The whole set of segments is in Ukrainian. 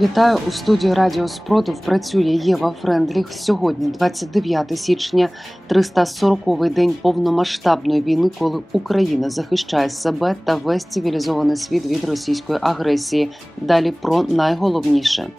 Вітаю у студії Радіо Спротив. Працює Єва Френдліх. Сьогодні, 29 січня, 340-й день повномасштабної війни, коли Україна захищає себе та весь цивілізований світ від російської агресії. Далі про найголовніше.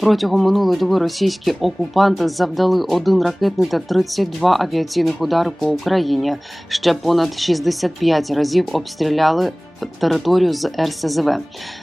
Протягом минулої доби російські окупанти завдали один ракетний та 32 авіаційних удари по Україні. Ще понад 65 разів обстріляли територію з РСЗВ.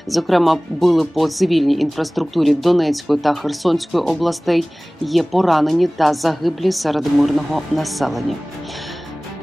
Зокрема, били по цивільній інфраструктурі Донецької та Херсонської областей. Є поранені та загиблі серед мирного населення.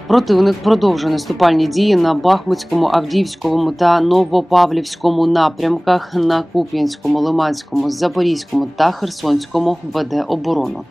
Противник продовжує наступальні дії на Бахмутському, Авдіївському та Новопавлівському напрямках на Куп'янському, Лиманському, Запорізькому та Херсонському веде оборону.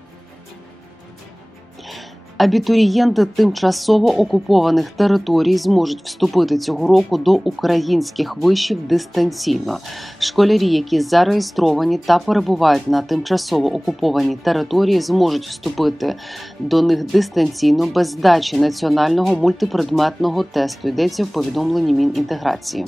Абітурієнти тимчасово окупованих територій зможуть вступити цього року до українських вишів дистанційно. Школярі, які зареєстровані та перебувають на тимчасово окупованій території, зможуть вступити до них дистанційно без здачі національного мультипредметного тесту. Йдеться в повідомленні Мінінтеграції.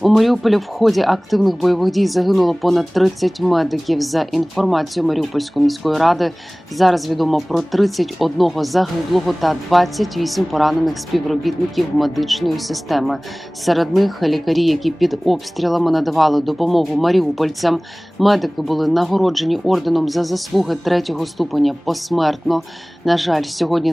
У Маріуполі в ході активних бойових дій загинуло понад 30 медиків. За інформацією Маріупольської міської ради зараз відомо про 31 загиблого та 28 поранених співробітників медичної системи. Серед них лікарі, які під обстрілами надавали допомогу маріупольцям. Медики були нагороджені орденом за заслуги третього ступеня посмертно. На жаль, сьогодні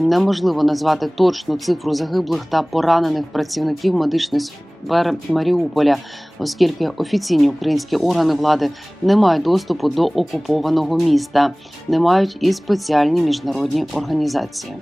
неможливо назвати точну цифру загиблих та поранених працівників медичної Маріуполя, оскільки офіційні українські органи влади не мають доступу до окупованого міста, не мають і спеціальні міжнародні організації.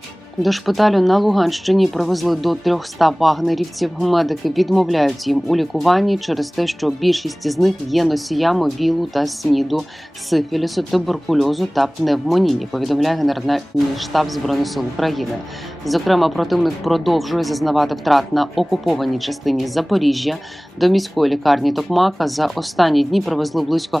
До шпиталю на Луганщині привезли до 300 вагнерівців. Медики відмовляють їм у лікуванні через те, що більшість з них є носіями вілу та сніду, сифілісу, туберкульозу та пневмонії. Повідомляє Генеральний штаб збройних сил України. Зокрема, противник продовжує зазнавати втрат на окупованій частині Запоріжжя. До міської лікарні Токмака за останні дні привезли близько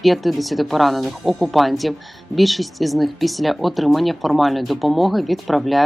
50 поранених окупантів. Більшість із них після отримання формальної допомоги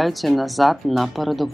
відправляються назад на передову.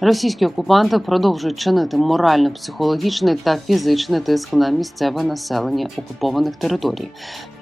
Російські окупанти продовжують чинити морально-психологічний та фізичний тиск на місцеве населення окупованих територій.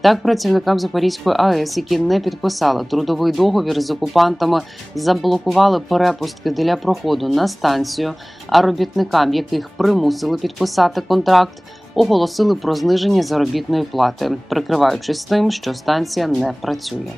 Так, працівникам Запорізької АЕС, які не підписали трудовий договір з окупантами, заблокували перепустки для проходу на станцію. А робітникам, яких примусили підписати контракт, оголосили про зниження заробітної плати, прикриваючись тим, що станція не працює.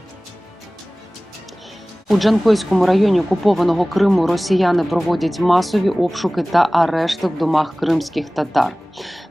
У Джанкойському районі окупованого Криму росіяни проводять масові обшуки та арешти в домах кримських татар.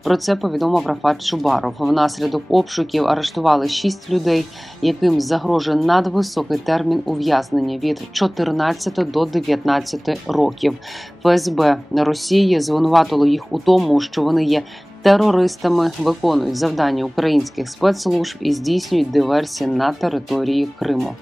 Про це повідомив Рафат Шубаров. Внаслідок обшуків арештували шість людей, яким загрожує надвисокий термін ув'язнення від 14 до 19 років. ФСБ Росії звинуватило їх у тому, що вони є. Терористами виконують завдання українських спецслужб і здійснюють диверсії на території Криму.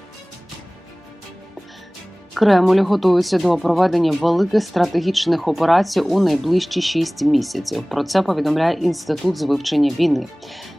Кремль готується до проведення великих стратегічних операцій у найближчі шість місяців. Про це повідомляє інститут з вивчення війни.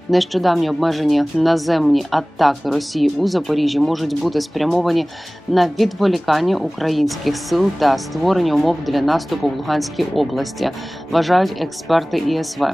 Нещодавні обмеження наземні атаки Росії у Запоріжжі можуть бути спрямовані на відволікання українських сил та створення умов для наступу в Луганській області. Вважають експерти ІСВ.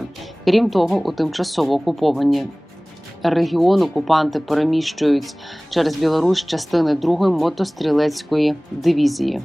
Крім того, у тимчасово окуповані регіон окупанти переміщують через Білорусь частини другої мотострілецької дивізії.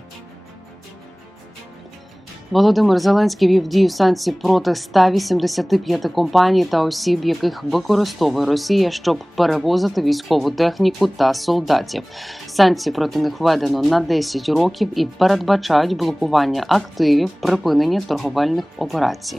Володимир Зеленський вів дію санкцій проти 185 компаній та осіб, яких використовує Росія, щоб перевозити військову техніку та солдатів. Санкції проти них введено на 10 років і передбачають блокування активів, припинення торговельних операцій.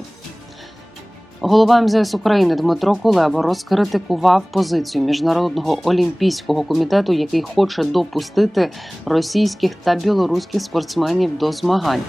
Голова МЗС України Дмитро Кулеба розкритикував позицію міжнародного олімпійського комітету, який хоче допустити російських та білоруських спортсменів до змагань.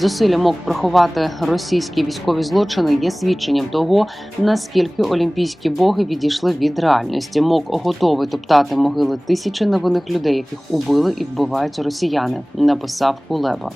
Зусилля мог приховати російські військові злочини є свідченням того, наскільки олімпійські боги відійшли від реальності. МОК готовий топтати могили тисячі невинних людей, яких убили і вбивають росіяни. Написав Кулеба.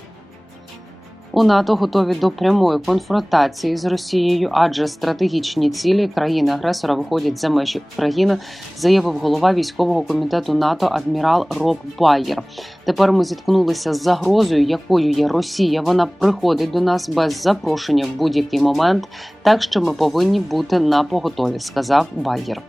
У НАТО готові до прямої конфронтації з Росією, адже стратегічні цілі країни-агресора виходять за межі України, заявив голова військового комітету НАТО адмірал Роб Байєр. Тепер ми зіткнулися з загрозою, якою є Росія. Вона приходить до нас без запрошення в будь-який момент, так що ми повинні бути на поготові, сказав Байєр.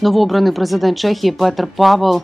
Новообраний президент Чехії Петр Павел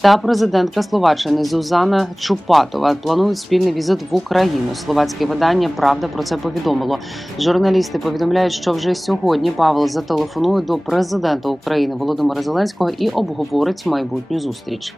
та президентка Словаччини Зузана Чапутова планують спільний візит в Україну. Словацьке видання Правда про це повідомило. Журналісти повідомляють, що вже сьогодні Павел зателефонує до президента України Володимира Зеленського і обговорить майбутню зустріч.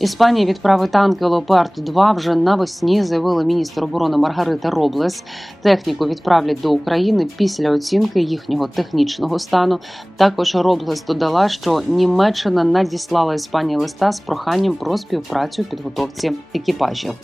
Іспанія відправить танки Леопард 2 вже навесні, заявила міністр оборони Маргарита Роблес. Техніку відправлять до України після оцінки їхнього технічного стану. Також Роблес додала, що Німеччина надіслала Іспанії листа з проханням про співпрацю у підготовці екіпажів.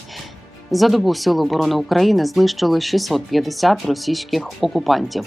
За добу Сили оборони України знищили 650 російських окупантів.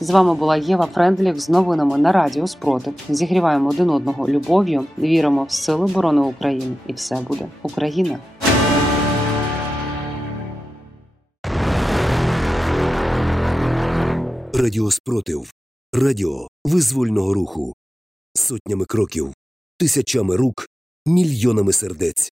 З вами була Єва Френдліх з новинами на Радіо Спротив. Зігріваємо один одного любов'ю, віримо в сили оборони України, і все буде Україна. Радіо Спротив. Радіо визвольного руху. Сотнями кроків, тисячами рук, мільйонами сердець.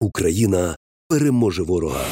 Україна переможе ворога.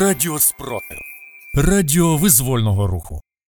Радіо Спротив. Радіо визвольного руху.